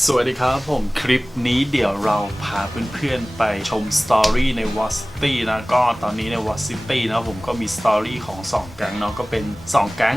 So ดีครับผมคลิปนี้เดี๋ยวเราพาเพื่อนๆไปชมสตอรี่ในวอซิตี้นะก็ตอนนี้ในวอซิตี้นะผมก็มีสตอรี่ของ 2 แก๊งเนาะก็เป็น 2 แก๊ง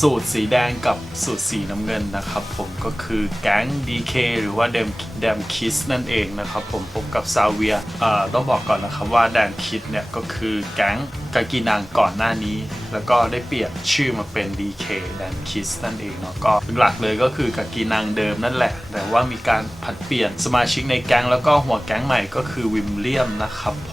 สูตรสีแดงกับสูตรสีน้ำเงินนะครับผมก็คือแก๊ง DK หรือว่าเดมเดมคิสนั่นเองนะครับผมพบกับซาเวียอ่อต้องบอกก่อนนะครับว่าแดมคิสเนี่ยก็คือแก๊งกากีนังก่อนหน้านี้ แล้วก็ได้เปลี่ยนชื่อมาเป็น DK แดมคิสนั่นเองเนาะก็หลักเลยก็คือกากีนังเดิมนั่นแหละ แต่ว่ามีการผัดเปลี่ยนสมาชิกในแก๊งแล้วก็หัวแก๊งใหม่ก็คือวิมเลียมนะครับผ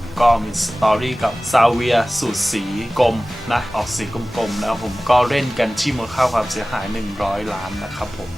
มก็มีสตอรี่กับซาเวียสูตรสีกลมนะออกสีกลมๆแล้วผมก็เล่นกันที่มูลค่าความเสียหาย 100 ล้านนะครับผม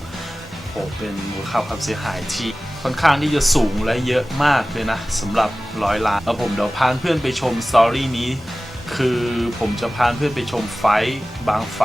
โอ้เป็นมูลค่าความเสียหายที่ค่อนข้างที่จะสูงและเยอะมากเลยนะสำหรับร้อยล้านแล้วผมเดี๋ยวพาเพื่อนไปชมสตอรี่นี้คือผมจะพาเพื่อนไปชมไฟบางไฟ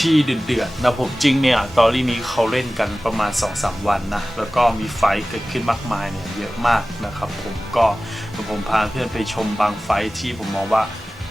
ที่เดือดๆนะผมจริงเนี่ยตอรี่นี้เขาเล่นกันประมาณ 2-3 วันนะ แล้วก็มีไฟเกิดขึ้นมากมายเนี่ยเยอะมากนะครับผมก็ผมพาเพื่อนไปชมบางไฟที่ผมมองว่า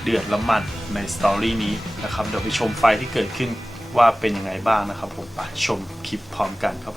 เดือดละมันในสตอรี่นี้นะครับเดี๋ยวไปชมไฟท์ที่เกิดขึ้นว่าเป็นยังไงบ้างนะครับผมไปชมคลิปพร้อมกันครับ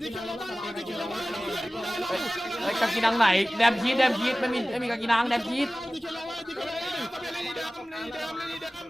ดีเคลบ้านเราดีเคลบ้านเราดีเคลบ้านเราดีเลบ้านเราดีเลบ้านเราดีเลบ้านเราไอ้กากีนังไหนแดมพีทแดมพีทไม่มีไม่มีกากีนังแดมพีทดีเคลบ้านดีเลบ้าน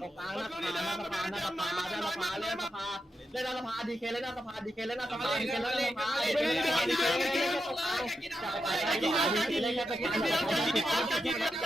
ตกกลางหน้าสภาหน้าสภาหน้าสภาหน้าสภาเล่นสภาเล่นหน้าสภาดีเคเล่นหน้าสภาดีเคเล่นหน้าสภาดีเคเล่นหน้าสภาดีเคเล่นหน้าสภาดีเคเล่นหน้าสภาดีเคเล่นหน้าสภาดีเคเ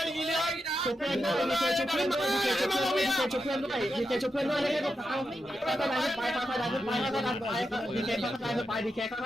ล่นหน้าสภาชุบเพื่อนด้วยดีเคชุบเพื่อนด้วยดีเคชุบเพื่อนด้วยดีเคชุบเพื่อนด้วยดีเคชุบเพื่อนด้วยเล่นตกกลางก็ดันขึ้นไปก็ดันขึ้นไปก็ดันไปดีเคก็ดันขึ้นไปดีเคก็ดันขึ้นไป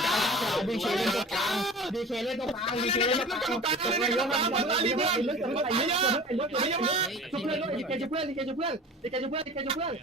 ดีเคเล่นตรงกลางดีเคเล่นตรงกลางตกไปเยอะมากเยอะเยอะเยอะเยอะเยอะเยอะเยอะเยอะเยอะชุบเพื่อนด้วยดีเคชุบเพื่อนดีเคชุบเพื่อนดีเคชุบเพื่อนดีเคชุบเพื่อน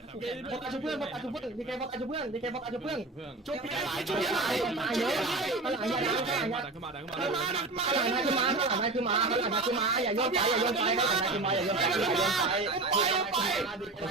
โฟกัสชุบเพื่อนโฟกัสชุบเพื่อนดีเคโฟกัสชุบเพื่อนดีเคโฟกัสชุบเพื่อนชุบเพื่อนชุบเพื่อนตายเยอะข้างหลังอย่าดังข้างหลังอย่าข้างหลังนายคือมาข้างหลังนายคือมาข้างหลังนายคือมาอย่าโยนไปอย่าโยนไปข้างหลังนายคือมาอย่าโยนไปอย่าโยนไป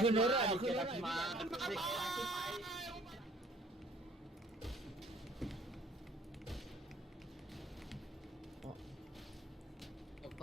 ขึ้นเรื่อยๆขึ้นเรื่อยๆมาตบต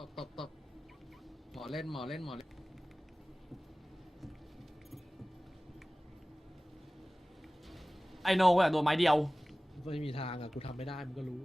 บตบตบหมอเล่นหมอเล่นหมอเล่นไอโน่อะโดนไม้เดียว ไม่มีทางอะกูทำไม่ได้มึงก็รู้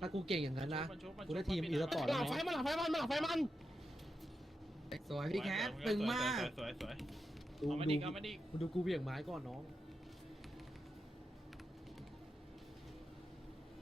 ถ้ากูเก่งอย่างนั้นนะ กูได้ทีมอีสปอร์ตหแล้ลัวงไฟเนาะมันหลังไฟมันหลังไฟมันสวยพี่แคทตึงมาก สวยสวยดูเอามาดูดิเอามาดิมึงดูกูเบี่ยงไม้ก่อนน้อง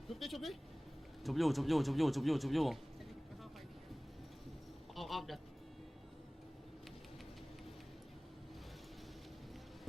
ชุบดิชุบดิชุบอยู่ชุบอยู่ชุบอยู่ชุบอยู่ชุบอยู่ ออกออกเดี๋ยว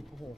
โอ้โหโ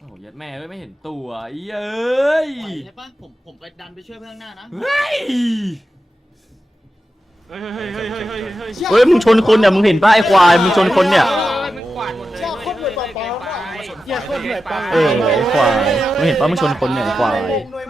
อ้โหยัดแม่เอ้ยไม่เห็นตัวอีเอ้ยใช่ปะผมผมไปดันไปช่วยเพื่อนข้างหน้านะ เฮ้ย เฮ้ยเฮ้ยเฮ้ยเฮ้ยเฮ้ยเฮ้ยเฮ้ยมึงชนคนเนี่ยมึงเห็นป่ะไอ้ควายมึงชนคนเนี่ยมันกวาดหมดเลยโคตรเหนื่อยปอปอเหี้ยโคตรเหนื่อยปอเออไอ้ควายมึงเห็นป่ะมึงชนคนเนี่ยไอ้ควาย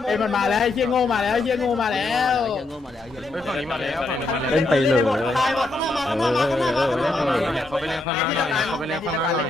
เอ้ยมันมาแล้วไอ้เฮียโง่มาแล้วไอ้เฮียโง่มาแล้วยังโง่มาแล้วยังเฮ้ยฝั่งนี้มาแล้วฝั่งนี้มาแล้วเล่นไปเลยตายหมดข้างหน้ามาข้างหน้ามาข้างหน้ามาข้างหน้ามาเขาไปเล่นข้างหน้าหน่อยเขาไปเล่นข้างหน้าหน่อย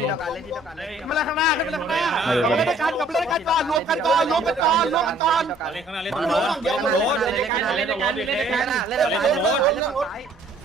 มาเลยข้างหน้าขึ้นไปเลยข้างหน้าเออกลับไปด้วยกันกลับไปด้วยกันก่อนรวมกันก่อนรวมกันก่อนรวมกันก่อนเล่นข้างหน้าเล่นมาตรงโน้โน้ตนเดี๋ยวมาโน้ตเล่นด้วยกันเล่นด้วยกันเล่นด้วยกันเล่นเล่นเล่นเล่นเล่น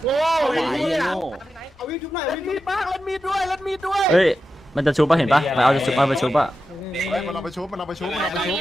โอ้ยเหี้ยเอาวิ่งทุกหน่อยเล่นมีดบ้างเล่นมีดด้วยเล่นมีดด้วยเฮ้ยมันจะชุบป่ะเห็นป่ะมันเอาจะชุบเอาไปชุบป่ะ มันเอาไปชุบมันเอาไปชุบมันเอาไปชุบ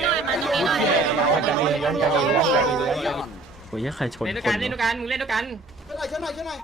โอ้ยใครชนเล่นด้วยคกันนเล่นด้วยกันมึงเล่นด้วยกันช่วยหน่อยช่วยหน่อยช่วยหน่อย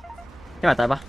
ที่มาตายป่ะ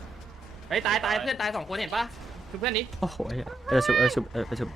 เฮ้ยตายตายเพื่อนตายสองคนเห็นปะคือเพื่อนนี้โอ้โหเออชุบเออชุบเออไปชุบ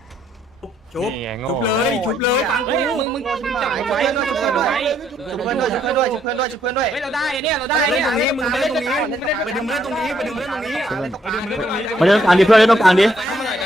นี่ไงโง่เลยชุบเลยเฮ้ยมึงมึงมึงจับไว้มึงจับไว้ชุบเพื่อนด้วยชุบเพื่อนด้วยชุบเพื่อนด้วยชุบเพื่อนด้วยเฮ้ยเราได้เนี่ยเราได้เนี่ยตรงนี้มึงเล่นตรงนี้ไปดึงเล่นตรงนี้ไปดึงเล่นตรงนี้ไปดึงเล่นตรงนี้มาเล่นตรงกลางดิเพื่อนเล่นตรงกลางดิกลับ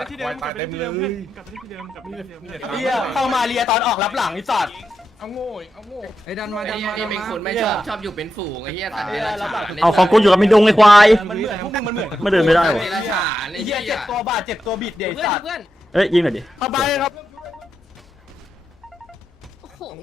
ไปที่เดิมกลับไปที่เดิมกลับไปที่เดิมกลับไปที่เดิมเฮียเข้ามาเรียตอนออกรับหลังไอ้สัตว์เอาโง่เอาโง่ไอ้ดันมาดันมาไอ้เป็นคนไม่ชอบชอบอยู่เป็นฝูงไอ้เหี้ยตัดเดรัจฉานเอาของกูอยู่กับมิดงไอ้ควายมันเหมือนพวกมึงมันเหมือนไม่เดินไม่ได้ตัดวะเดรัจฉานไอ้ไอ้เฮีเหี้ยยเจ็บตัวบาดเจ็บตัวบิดเดี๋ยวเพื่อนสัตว์เพื่อนเอ้ยยิงหน่อยดิเข้าไปครับ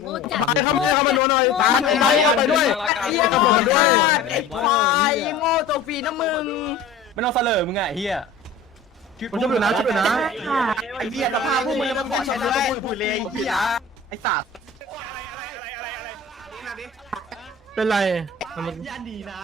โง่จัดไปเข้ามาเข้ามานัวหน่อยตามไปไปเอาไปด้วยเฮียเอาผมด้วยไอ้ควายโง่ตัวฟรีนะมึงไม่ต้องเสลอมึงไงเฮีย มันชุบอยู่นะชุบอยู่นะ ไอ้เฮียสภาพพวกมึงมันขอใช้ได้พูดพูดเลยไอ้เฮียไอ้สัตว์เป็นไรมันยันดีนะ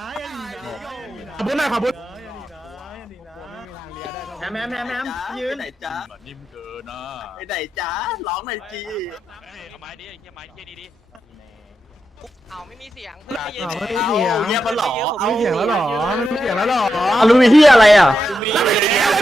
ขบุญหน่อยขบุญแฮมแฮมแฮมแฮมยืนไหนจ้านิ่มเกินนะไอ้ไหนจ้าร้องหน่อยจีเอาไม้ดิไอ้เหี้ยไม้เหี้ยนี่ดิ เอาไม่มีเสียงอ้าวไม่มีเสียงเงียบมาหรอไม่มีเสียงแล้วหรอไม่มีเสียงแล้วหรออะรู้มีเฮียอะไรอะ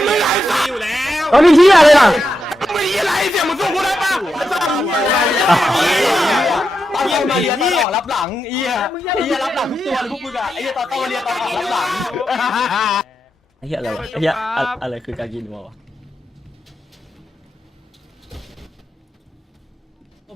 ไม่ไหลซีอยู่แล้วแล้วมีเฮียอะไรล่ะไม่มีอะไรเสียงมึงสู้กูได้ปะตอนเข้ามาเรียนตอนออกรับหลังเฮียไอ้เฮียรับหลังทุกตัวเลยพวกมึงอะไอ้เฮียตอนเข้ามาเรียนตอนออกรับหลังไอ้เฮียอะไรวะไอ้เฮียอะอะไรคือการกินวะ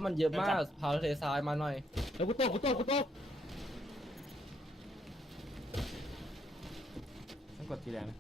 มันเยอะมากพาวเทซายมาหน่อย เดี๋ยวกูตกกูตกกูตกต้องกดทีแรงนะ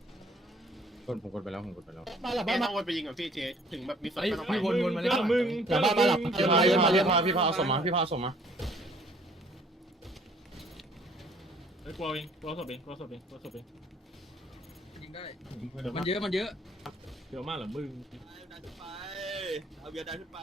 ผมกดไปแล้วผมกดไปแล้ว มาหลับแม่มา ต้องวนไปยิงกับพี่เจถึงแบบมีสัตว์พี่วนวนมาเรื่องมึงหลับมามาหลับเรียนมาเรียนมาเรียนมาพี่พาสมมาพี่พาสมมาไอ้กลัวเองกลัวศพเองกลัวศพเองกลัวศพเองยิงได้ มันเยอะมันเยอะเยอะมากเหรอมึงเอาเบียร์ได้ขึ้นไป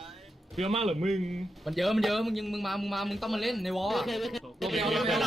เยอะมากเหรอมึงมันเยอะมันเยอะมึงยังมึงมามึงมามึงต้องมาเล่นในวอล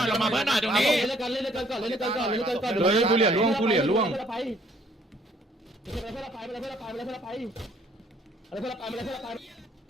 เรามาเพื่อนหน่อยตรงนี้เล่นกันเล่นกันก่อนเล่นกันก่อนเล่นกันก่อนเฮ้ยกูเหรียญล่วงกูเหรียญล่วงไปเพื่อนไปเพื่อนไปเพื่อนไปเพื่อนไปเพื่อนไปอะไรเพื่อนไปอะไรเพื่อนไป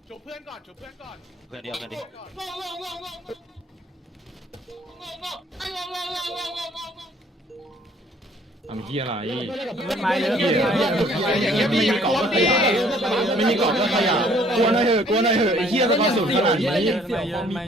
ชุบเพื่อนก่อนชุบเพื่อนก่อนเพื่อนเดียวกันดิทำที่อะไรไม้เลยอย่างเงี้ยมีกรอบขยะไม่มีกรอบขยะกลัวหน่อยเหอะกลัวหน่อยเหอะไอ้เหี้ยต้องมาสุดขนาดนี้ไม่เยอะไม่เยอะ ไม่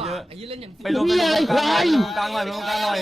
เยอะไอ้ยี่เล่นอย่างไปลงไปลงตรงกลางไปลงกลางหน่อยไปลงกลางหน่อย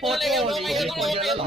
โคตรโง่เล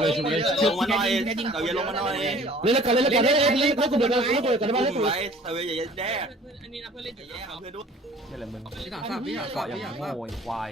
ยชุบเลยชุบเลยลงมาหน่อยเอาเบียร์ลงมาหน่อยเล่นกันเล่นกันเล่นเล่นเล่นกูเดินเล่นกูเดินกันบ้านเล่นกูไว้เอาเบียร์อย่าแดกอันนี้นะเพื่อนเล่นอย่าแย่เอาเพื่อนด้วยนี่แหละมึงพี่ถามทราบพี่ถามเกาะอย่างโง่ไอ้ควาย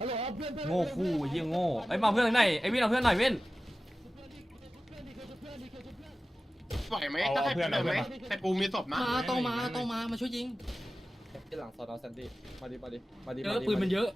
ฮัลโหลเพื่อนเพื่อนโง่คู่ไอ้เหี้ยโง่ไอ้ยมาเพื่อนไหนไอ้วินเอาเพื่อนหน่อยเว้น ไหวไหมถ้าใครเพื่อนไหมแต่กูมีศพนะมาต้องมาต้องมามาช่วยยิงหลังสอนอแซนดี้มาดิมาดิมาดิเยอะปืนมันเยอะ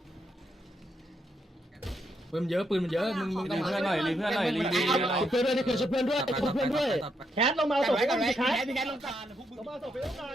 ปืนมันเยอะปืนมันเยอะมึงมึงรีต้องมาเพื่อนหน่อยรีเพื่อนหน่อยรีรีรีหน่อยเพื่อนด้วยนี่คือช่วยเพื่อนด้วยช่วยเพื่อนด้วยแคทลงมาส่งไปแคทแคทลงจานลงมาส่งไปหน่อย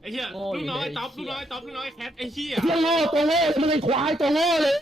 ไอ้เหี้ยลูกน้อยต๊อปลูกน้อยต๊อปลูกน้อยแคทไอ้เหี้ยเพื่อนโง่ตัวโง่มึงไอ้ควายตัวโง่เลย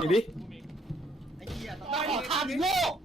นี่ดิขอทานโง่ไปตรงกลาง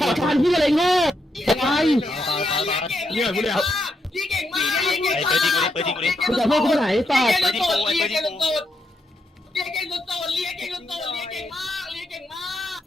ขอทานที่อะไรโง่ควายเนี่ยกูเนี่ยพี่เก่งมากพี่เก่งไปจริงกูดิไปจริงกูดิมึงจะโง่กูไหนตอบเก่งสุดเลี้ยเก่งสุดเลี้ยเก่งสุดเลี้ยเก่งสุดเลี้ยเก่งมากเลี้ยเก่งมาก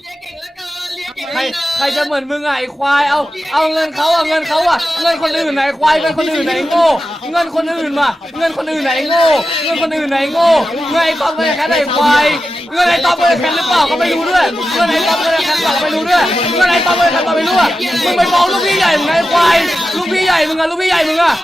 เลี้ยเก่งเหลือเกินเลี้ยเก่งใครใครจะเหมือนมึงอะไอ้ควายเอาเอาเงินเขาอะเงินเขาอะเงินคนอื่นไหนควายเงินคนอื่นไหนโง่เงินคนอื่นมาเงินคนอื่นไหนโง่เงินคนอื่นไหนโง่เงินไอ้ต๊อบเงินไอ้แคทไอ้ควาย เงินไอ้ต๊อบเงินไอ้แคทหรือเปล่าก็ไม่รู้ด้วยเงินไอ้ต๊อบเงินไอ้แคทเปล่าก็ไม่รู้ด้วยเงินไอ้ต๊อบเงินไอ้แคทเปล่าไม่รู้อะมึงไปฟ้องลูกพี่ใหญ่มึงไงควายลูกพี่ใหญ่มึงอะลูกพี่ใหญ่มึงอะ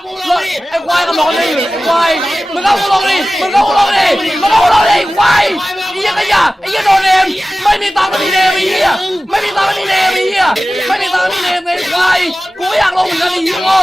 ไอ้ควายก็ร้องได้อยู่ไอ้ควายมึงกูลงดิมึงกูลงดิมึงกูลงดิไอ้ควายไอ้เหี้ยขยะไอ้เหี้ยโดนเนมไม่มีตังค์ไม่มีเนมไอ้เหี้ยไม่มีตังค์ไม่มีเนมไอ้เหี้ยไม่มีตังค์ไม่มีเนมไอ้ควายกูก็อยากลงเหมือนกันไอ้เหี้ยโง่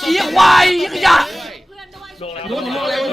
ไอ้เหี้ยควายไอ้เหี้ยขยะเพื่อนด้วยโดนแล้วโ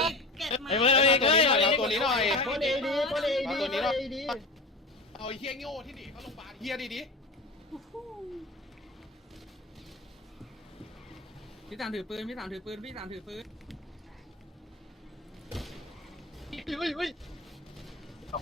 ดน แล้วโดนแล้วโดนแล้วไอ้เพื่อนเอ้ยเอ้ยเอาตัวนี้หน่อยโคตรดีดีโคตรดีดีโคตรดีเอาไอ้เฮียโง่ที่หนีเข้าโรงพยาบาลเฮียดีดิพี่สามถือปืนพี่สามถือปืนพี่สามถือปืน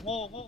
โง่โง่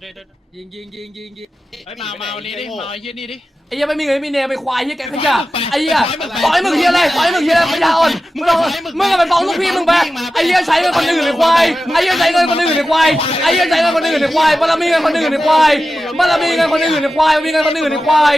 เดินเดินยิงยิงยิงยิงยิงไอ้มามาวันนี้ดิมาไอ้เฮียนี่ดิ ไอ้เหี้ยไม่มีเงินไม่มีเนมไปควายไอ้เหี้ยแกขยะไอ้เหี้ยต่อยมึงเหี้ยอะไรต่อยมึงเหี้ยอะไรขยะอ่อนมึงเอามึงเอาไปฟ้องลูกพี่มึงไปไอ้เหี้ยใช้เงินคนอื่นในควายไอ้เหี้ยใช้เงินคนอื่นในควายไอ้เหี้ยใช้เงินคนอื่นในควายมันละมีเงินคนอื่นในควายมันละมีเงินคนอื่นในควายมันมีเงินคนอื่นในควาย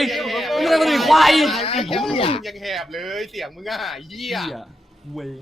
มีเงินคนอื่นในควายยังแหบเลยเสียงมึงอะเฮียเหี้ยเว้ย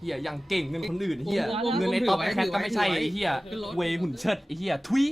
เฮียอย่างเก่งเงินคนอื่นเฮียเงินในต๊อปไอ้แคทก็ไม่ใช่อไเฮียเวหุ่นเชิดไอเฮียทุย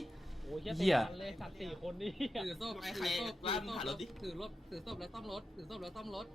โอเหี้ยสัตว์สี่คนนี่ถือส้มไปถือส้มถือส้มแล้วถือรถถือส้มแล้วต้องรถถือส้มแล้วต้องรถ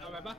เอาไปปะ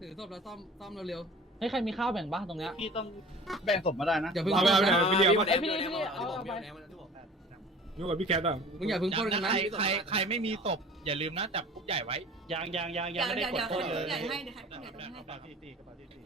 ถือส้มแล้วต้องต้องเร็วให้ใครมีข้าวแบ่งบ้างตรงเนี้ย พี่ต้องแบ่งสมมาได้นะ ๆอย่าเพี่งเอาไปเอาไปเอาไป เดี๋ยว เอ้ยพี่นี่พี่นี่เอาเอาไป เอา ยุ่งกับพี่แคทอะมึงอย่าพึ่งปล้นกันนะใครใครไม่มีศพอย่าลืมนะจับกุ๊กใหญ่ไว้ยางยางยางยางไม่ได้กดโทเลยให้เดี๋ยวให้เดี๋ยวให้กระเป๋าที่สี่กระเป๋าที่สี่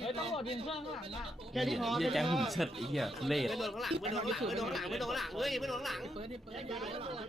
เฮ้ยต้องหลดดินเพื่อนข้างหลังอะแค่ที่พอแจ้งหุ่นเชิดไอ้เหี้ยเลดไม่โดนข้างหลังไม่โดนข้างหลังไม่โดนข้างหลังไม่โดนข้างหลังเฮ้ยไม่โดนข้างหลัง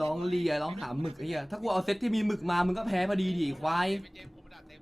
ร้องเลียร้องหาหมึกไอ้เหี้ยถ้ากูเอาเซตที่มีหมึกมามึงก็แพ้พอดีดิควาย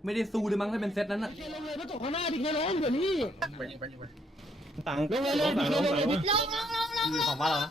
ไม่ได้สู้เลยมั้งถ้าเป็นเซตนั้นอะเคลงเลยมาตกข้างหน้าดิเคลงเดี๋ยวนี้ ตังค์ลงลงลงลงลงลงลงของบ้านเรานะ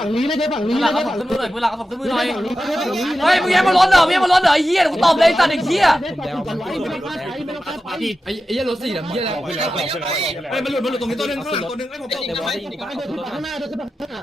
ฝั่งนี้ไม่ได้ฝั่งนี้ลัไม่งได้อาฝั่งขึ้นมือหน่ยปืนหลังเอาขึ้นมือหน่อยเฮ้ยมึงแย่งมาล้นเหรอมึงแย่งมาล้นเหรอไอ้เหี้ยเดี๋กูตอบเลยสัตว์ไอ้เหี้ยไอ้ไอ้เหี้ยรถสี่เหลี่ยมเหี้ยอะไรเฮ้ยมันหลุดมันหลุดตรงนี้ตัวนึงขาหลังตัวนึงไอ้ผมตก ข้างหน้าเดินขึ้นไปข้างหน้า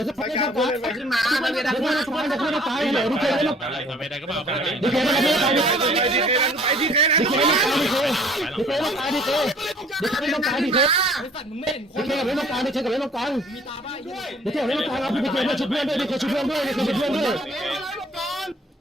ดี๋ยวจะไปกลางขึ้นมาไม่ได้ไม่ได้ไม่ได้ไม่ได้ตายเลยดูเคไม่ได้ไม่ได้ก็มาดูเคไม่ได้ไม่ได้ตายดีเคไปดีเคนะดีเคไม่ตายดีเคดีเคไม่ตายดีเคดีเคไม่ตายดีเคดีเคกับเล่นกลางดีเคกับเล่นกลางมีตาบ้าด้วยดีเคกับเล่นกลางครับดีเคมาชุดเพื่อนด้วยดีเคชุดเพื่อนด้วยดีเคชุดเพื่อนด้วย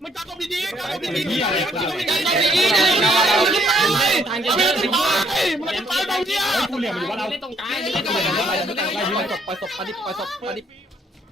มันจับตรงดีๆจับตรงดีๆจับตรงดีๆจับตรงดีๆมันจะตายมันจะตายตรงเนี้ยกูเหลี่ยมอยู่ว่าเราเล่นตรงกลางเล่นตรงกลางไปดีไปศพไปศพไปศพ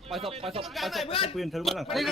ปล่อยศพปล่อยศพปล่อยศพปืนทะลุหลังคาเรา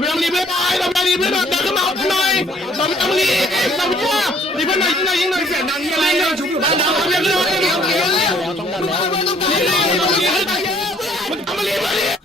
ไม่ต้องรีบเลยไปเราไม่ต้องรีบเลยเดินขึ้นมาเอาหน่อยเราไม่ต้องรีบเราไม่ต้องรีบเพื่อนหน่อยยิงหน่อยยิงหน่อยเสียงดังยิงเลยชุบอยู่บ้านเราเอาเร็วเร็วเร็วเร็วเร็วเร็วต้องการแล้วต้องการแล้วต้องการแล้วมันทำมาเรียบมาเรียบ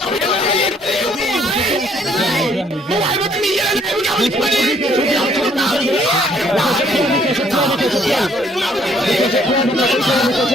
เอาเร็วเร็วเร็วไม่ไหวมันไม่มีอะไรเลยมันทำมาเรียบมาเรียบ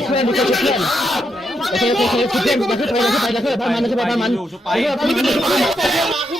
Thank you. โอเคโอเคโอเคขึ้นเต้นขึ้นไปขึ้นไปขึ้นไปบ้านมันขึ้นไปบ้านมันขึ้นไปบ้านมันขึ้นไป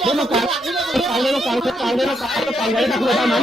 เล่นมากลางเล่นมากลางเล่นมากลางเล่นมากลางเล่นมากลางไว้นะขึ้นไปบ้านมัน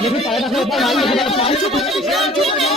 อย่าขึ้นไปนะขึ้นบ้านมันอย่าขึ้นไปบ้านมัน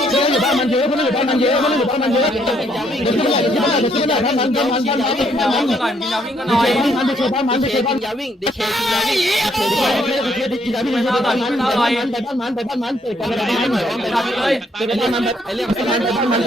เพื่อนอยู่บ้านมันเยอะเพื่อนอยู่บ้านมันเยอะเพื่อนอยู่บ้านมันเยอะเดี๋ยวขึ้นไปเดี๋ยวขึ้นไปเดี๋ยวขึ้นไปบ้านมันบ้านมันบ้านมันบ้านมันดีเคบ้านมันดีเคบ้านมันดีเคบ้านอย่าวิ่งดีเคอย่าวิ่งดีเคดีเคอย่าวิ่งไปบ้านมันไปบ้านมันไปบ้านมันไปบ้านมันไปบ้านมันไปบ้านมันไปบ้านมันไปบ้านมันไปบ้านมั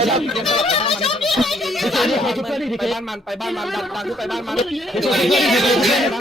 นไปบ้านมันไปบ้านมันดันดันขึ้นไปบ้านมันบ้านมั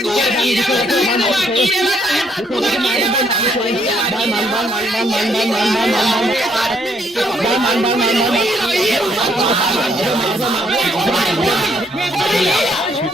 น ก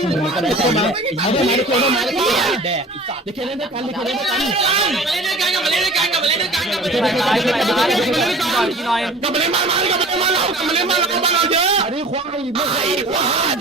เด็กแค่เล่นด้วยกันเด็กแค่เล่นด้วยกันกลับมาเล่นด้วยกันกลับมาเล่นด้วยกันกลับมาเล่นด้วยกันกลับมาเล่นด้วยกันไปตายไปตายไปตายหน่อยกลับมาเล่นบ้านมันกลับมาเล่นบ้านเรากลับมาเล่นบ้านเราบ้านเราเยอะอันนี้ควายไม่เคยควาย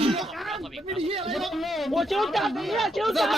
โอ้ชิวจัดเนี่ยชิวจัด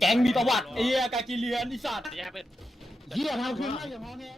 แก๊งมีประวัติไอ้เหี้ยกากีเลียนไอ้สัตว์เฮียทำขึ้นมาอย่างพอแค่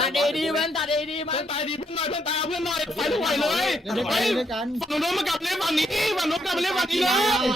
ตัดเอดีมันตัดเอดีมัเพื่อนนตายดีเพื่อนหน่อยเพื่อนตายเพื่อนหน่อยไปทุกวันเลยไปฝั่งโน้นมากลับเล่นฝั่งนี้ฝั่งโน้นกลับมาเล่นฝั่งนี้เลย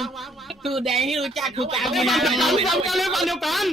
คือแดงที่รู้จักคือตาเล่นฝั่งเดียวกันฝั่งกันเล่นฝั่งเดียวกัน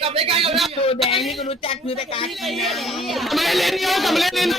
กลับด้วยกันกับเราคือแดงที่กูรู้จักคือตะการกีนะกลับมาเล่นเดียวกลับมาเล่นเล่นเ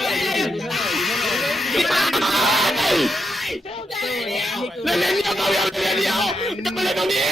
ล่นเล่นเดียวกลับมาเล่นเดียวกลับมาเล่นตรงนี้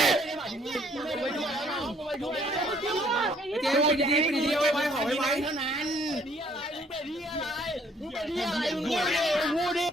เจ๊เป็นดีเป็นดีไว้ขอไว้ไว้เท่านั้นดีอะไรมึงเป็นดีอะไรมึงเป็นดีอะไรมึงพูดดิมึงพูดดิ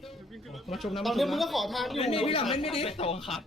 มาชมน้ำตอนนี้มึงก็ขอทานอยู่ไม่พี่หลังไม่ไม่ดีสองครับ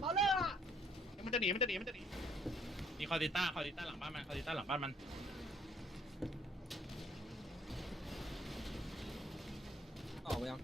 เอาเลยอะมันจะหนีมันจะหนีมันจะหนีมีคอร์ดิต้าคอร์ดิต้าหลังบ้านมันคอร์ดิต้าหลังบ้านมันออกไปยัง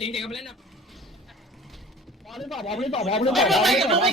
จริงๆกลับมาเล่นนะบอลเล่นต่อบอลเล่นต่อบอลเล่นต่อบอลเล่นต่อบอล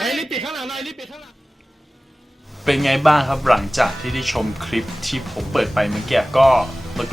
เฮ้ยรีบปิดข้างหลังหน่อยรีบปิดข้างหลังเป็นไงบ้างครับหลังจากที่ได้ชมคลิปที่ผมเปิดไปเมื่อกี้ก็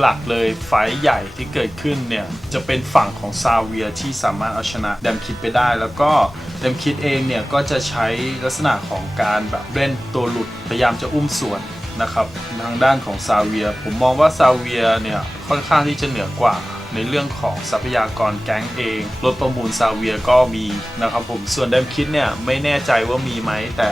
หลักๆเลยไฟใหญ่ที่เกิดขึ้นเนี่ย จะเป็นฝั่งของซาเวียที่สามารถเอาชนะแดมคิดไปได้ แล้วก็แดมคิดเองเนี่ย ก็จะใช้ลักษณะของการแบบเล่นตัวหลุดพยายามจะอุ้มส่วน นะครับทางด้านของซาเวีย ผมมองว่าซาเวียเนี่ยค่อนข้างที่จะเหนือกว่าในเรื่องของทรัพยากรแก๊งเอง รถประมูลซาเวียก็มีนะครับผมส่วนแดมคิดเนี่ยไม่แน่ใจว่ามีไหม แต่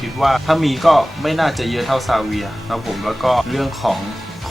คิดว่าถ้ามีก็ไม่น่าจะเยอะเท่าซาเวียนะผมแล้วก็เรื่องของ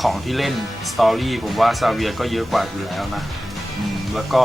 ของที่เล่นสตอรี่ผมว่าซาเวียก็เยอะกว่าอยู่แล้วนะแล้วก็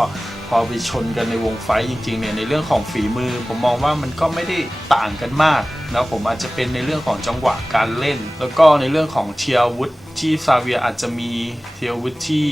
อไปชนกันในวงไฟจริงๆเนี่ยในเรื่องของฝีมือ ผมมองว่ามันก็ไม่ได้ต่างกันมากนะผมอาจจะเป็นในเรื่องของจังหวะการเล่น แล้วก็ในเรื่องของเทียวุธที่ซาเวียอาจจะมีเทียวุธที่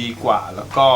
ดีกว่า แล้วก็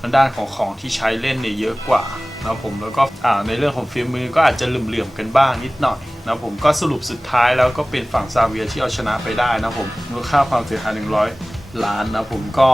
ทางด้านของของที่ใช้เล่นเนี่ยเยอะกว่านะผมแล้วก็ในเรื่องของฝีมือก็อาจจะเหลื่อมๆกันบ้างนิดหน่อยนะผมก็สรุปสุดท้ายแล้วก็เป็นฝั่งซาเวียที่เอาชนะไปได้นะผมมูลค่าความเสียหาย100 ล้านนะผมก็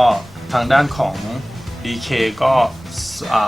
ทางด้านของ DK ก็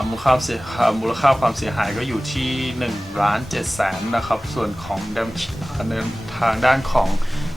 มูลค่าเสียอ่ามูลค่าความเสียหายก็อยู่ที่1ล้าน7แสนนะครับ ส่วนของดมทางด้านของ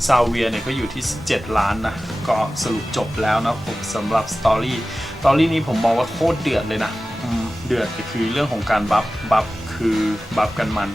ซาเวียเนี่ยก็อยู่ที่ 17 ล้านนะ ก็สรุปจบแล้วนะผมสำหรับสตอรี่สตอรี่นี้ผมมองว่าโคตรเดือดเลยนะเดือดคือเรื่องของการบัฟบัฟคือบัฟกันมัน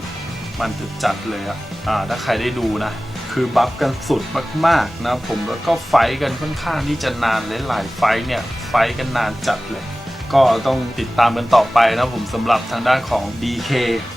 มันจุดจัดเลยอะอ่าถ้าใครได้ดูนะ คือบัฟกันสุดมากๆนะผมแล้วก็ไฟกันค่อนข้างที่จะนานลหลายไฟเนี่ยไฟกันนานจัดเลย ก็ต้องติดตามกันต่อไปนะผมสำหรับทางด้านของ DK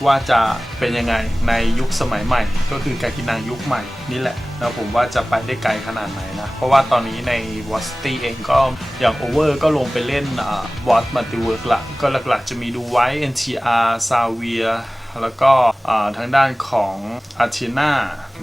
ว่าจะเป็นยังไงในยุคสมัยใหม่ ก็คือกากินังยุคใหม่นี่แหละนะผมว่าจะไปได้ไกลขนาดไหนนะ เพราะว่าตอนนี้ในวอสตี้เองก็อย่างโอเวอร์ก็ลงไปเล่นวอตมัลติเวิร์กละก็หลักๆจะมีดูไว้ NTR ซาเวีย แล้วก็ทางด้านของอาร์เทนา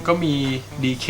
ก็มี DK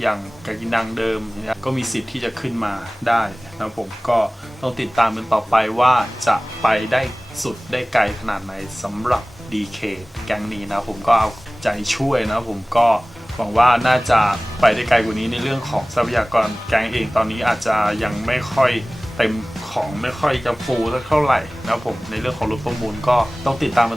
อย่างกากินังเดิมนี่ยก็มีสิทธิ์ที่จะขึ้นมาได้นะผมก็ต้องติดตามกันต่อไปว่าจะไปได้สุดได้ไกลขนาดไหนสำหรับ DK แก๊งนี้นะผมก็เอาใจช่วยนะผมก็หวังว่าน่าจะไปได้ไกลกว่านี้ในเรื่องของทรัพยากรแก๊งเองตอนนี้อาจจะยังไม่ค่อย เต็มของไม่ค่อยจะฟูสักเท่าไหร่นะผมในเรื่องของรถประมูลก็ต้องติดตามมั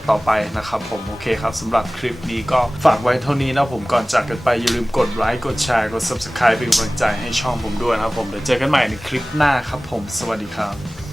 นต่อไปนะครับผมโอเคครับสำหรับคลิปนี้ก็ฝากไว้เท่านี้นะผมก่อนจากกันไปอย่าลืมกดไลค์กดแชร์กด subscribe เป็นกำลังใจให้ช่องผมด้วยนะครับผมเดี๋ยวเจอกันใหม่ในคลิปหน้าครับผมสวัสดีครับ